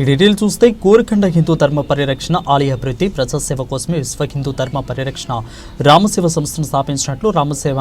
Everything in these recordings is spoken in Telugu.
ఈ డీటెయిల్ చూస్తే కోరికండ హిందూ ధర్మ పరిరక్షణ ఆలయ అభివృద్ధి ప్రజాసేవ కోసమే విశ్వ హిందూ ధర్మ పరిరక్షణ రామసేవ సంస్థను స్థాపించినట్లు రామసేవ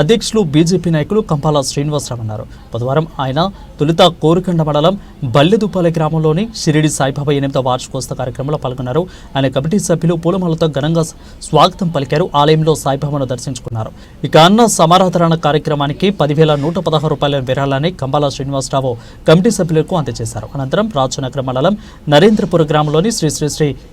అధ్యక్షులు బీజేపీ నాయకులు కంపాల శ్రీనివాసరావు అన్నారు. బుధవారం ఆయన తొలుత కోరికండ మండలం బల్లెదుపాలె గ్రామంలోని షిరిడి సాయిబాబా ఎనిమిదవ వార్షికోత్సవ కార్యక్రమంలో పాల్గొన్నారు. ఆయన కమిటీ సభ్యులు పూలమాలతో ఘనంగా స్వాగతం పలికారు. ఆలయంలో సాయిబాబాను దర్శించుకున్నారు. ఇక అన్న సమారాధరణ కార్యక్రమానికి పదివేల నూట పదహారు రూపాయల విరాళాన్ని కంబాల శ్రీనివాసరావు కమిటీ సభ్యులకు అందజేశారు. అనంతరం రాజనగరం మండలం నరేంద్రపుర గ్రామంలోని శ్రీ శ్రీ శ్రీ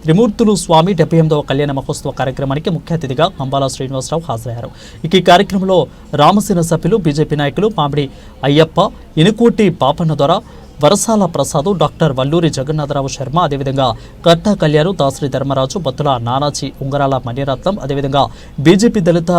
త్రిమూర్తులు స్వామి డెబ్బై ఎనిమిదవ కళ్యాణ మహోత్సవ కార్యక్రమానికి ముఖ్య అతిథిగా అంబాల శ్రీనివాసరావు హాజరయ్యారు. ఇక ఈ కార్యక్రమంలో రామసేన సభ్యులు బీజేపీ నాయకులు మామిడి అయ్యప్ప ఇనుకోటి పాపన్న ద్వారా వరసాల ప్రసాద్ డాక్టర్ వల్లూరి జగన్నాథరావు శర్మ అదేవిధంగా కట్టా కళ్యాణ్ దాసరి ధర్మరాజు బత్తుల నానాజీ ఉంగరాల మణిరత్నం అదేవిధంగా బీజేపీ దళిత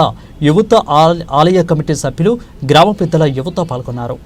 యువత ఆలయ కమిటీ సభ్యులు గ్రామ పెద్దల యువత పాల్గొన్నారు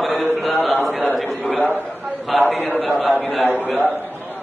పరిరక్షణ రామసేన అధ్యక్షులుగా భారతీయ జనతా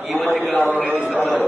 ఈ మధ్య కాలంలో డిసెంబర్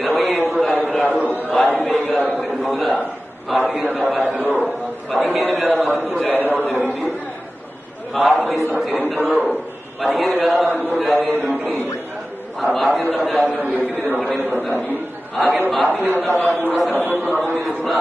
ఇరవై ఐదు తారీఖు నాడు వాజ్పేయి గారి ప్రతినిధులుగా భారతీయ జనతా పార్టీలో పదిహేను వేల మందితో జాయిన్ అవ్వడం జరిగింది భారతదేశం చరిత్రలో పదిహేను వేల మందితో జాయిన్ అయిన వ్యక్తిని ఆ భారతీయ జనతా పార్టీ వ్యక్తి వ్యక్తిని నేను ఒకటే పొందాలి అలాగే భారతీయ జనతా పార్టీ కూడా సభ్యులు నమోదు చేసుకున్న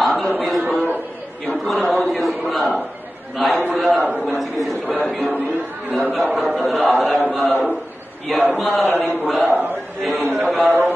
ఆంధ్రప్రదేశ్లో ఎక్కువ నమోదు చేసుకున్న నాయకుడిగా నాకు మంచి విశిష్టమైన పేరు ఉంది. ఇదంతా కూడా ప్రజల ఆదరాభిమానాలు ఈ అభిమానాలన్నీ కూడా నేను ఇంతకాలం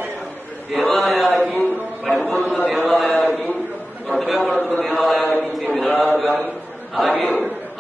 దేవాలయాలకి పడిపోతున్న దేవాలయాలకి కొత్తగా పడుతున్న దేవాలయాలకి ఇచ్చే విరాళాలు కానీ అలాగే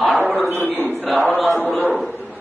ఆడపడుచులకి శ్రావణ మాసంలో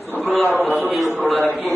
శుక్రవారం వసూలు చేసుకోవడానికి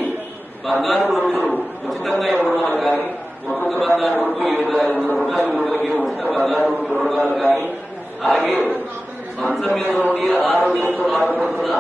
బంగారు రోజులు ఉచితంగా ఇవ్వడం కానీ ఒక్కొక్క బంగారు రూపు ఏడు వేల ఐదు వందల రూపాయలు విలువలకి ఉచిత బంగారు రూపు ఇవ్వడం కానీ అలాగే మంచం మీద నుండి అనారోగ్యంతో బాధపడుతున్న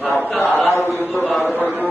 భర్త అనారోగ్యంతో బాధపడుతూ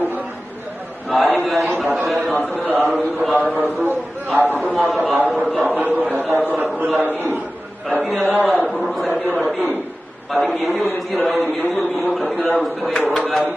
భార్య కానీ భర్త కానీ మంచం మీద అనారోగ్యంతో బాధపడుతూ ఆ కుటుంబాలతో బాధపడుతూ అప్పులతో పెద్దలతో అప్పులకి ప్రతి నెల వారి కుటుంబ సంఖ్యను బట్టి పది కేజీల నుంచి ఇరవై ఐదు కేజీలు బియ్యం ప్రతి నెల ఉచితంగా ఇవ్వడం కానీ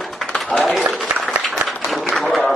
అలాగే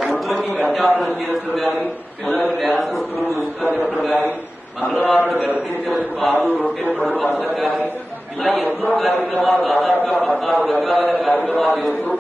వృద్ధులకి గంటాపనం చేయడం కానీ పిల్లలకి డ్యాన్స్ స్కూల్ ఉచితంగా చెప్పడం కానీ మంగళవారం గర్భించడానికి పాలు రొట్టె పళ్ళు పంచడం కానీ ఇలా ఎన్నో కార్యక్రమాలు దాదాపుగా పద్నాలుగు రకాలైన కార్యక్రమాలు చేస్తూ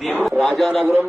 దేవుడు రాజానగరం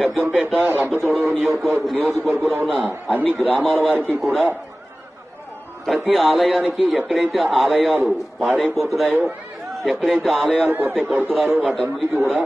జగ్గంపేట రంపచోడవరం నియోజక నియోజకవర్గంలో ఉన్న అన్ని గ్రామాల వారికి కూడా ప్రతి ఆలయానికి ఎక్కడైతే ఆలయాలు పాడైపోతున్నాయో ఎక్కడైతే ఆలయాలు కొత్త కడుతున్నారో వాటన్నిటికీ కూడా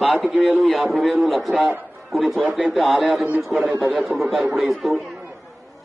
పాతిక వేలు యాభై వేలు లక్ష కొన్ని చోట్లయితే ఆలయాలు నిర్మించుకోవడానికి పది లక్షల రూపాయలు కూడా ఇస్తూ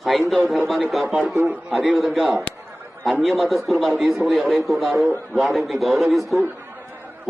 హైందవ ధర్మాన్ని కాపాడుతూ అదేవిధంగా అన్య మతస్థులు మన దేశంలో ఎవరైతే ఉన్నారో వాడిని గౌరవిస్తూ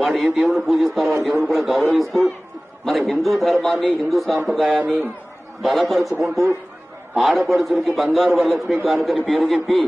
వాళ్ళు ఏ దేవుడిని పూజిస్తారో వాళ్ళ దేవుడిని కూడా గౌరవిస్తూ మన హిందూ ధర్మాన్ని హిందూ సాంప్రదాయాన్ని బలపరుచుకుంటూ ఆడపడుచులకి బంగారు వరలక్ష్మి కానుకని పేరు చెప్పి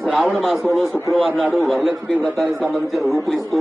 శ్రావణ మాసంలో శుక్రవారం నాడు వరలక్ష్మి వ్రతానికి సంబంధించిన రూపులు ఇస్తూ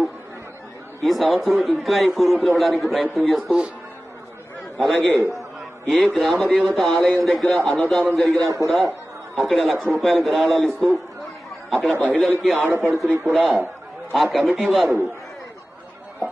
ఈ సంవత్సరం ఇంకా ఎక్కువ రూపులు ఇవ్వడానికి ప్రయత్నం చేస్తూ అలాగే ఏ గ్రామ దేవత ఆలయం దగ్గర అన్నదానం జరిగినా కూడా అక్కడ లక్ష రూపాయల విరాళాలు ఇస్తూ అక్కడ మహిళలకి ఆడపడుచులకి కూడా ఆ కమిటీ వారు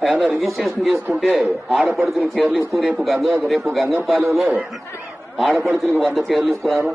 ఏమైనా రిజిస్ట్రేషన్ చేసుకుంటే ఆడపడుచులకు చీరలు ఇస్తూ రేపు గంగ రేపు గంగంపాలెంలో ఆడపడుచులకు వంద చీరలు ఇస్తున్నాను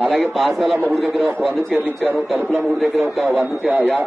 అలాగే పాసాలమ్మ గుడి దగ్గర ఒక వంద చీరలు ఇచ్చాను తలుపులమ్మ గుడి దగ్గర ఒక వంద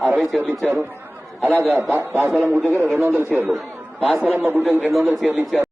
అరవై చీరలు ఇచ్చాను అలాగా పా- పాసాలమ్మ గుడి దగ్గర రెండు వందల చీరలు. పాసాలమ్మ గుడి దగ్గర రెండు వందల చీరలు ఇచ్చారు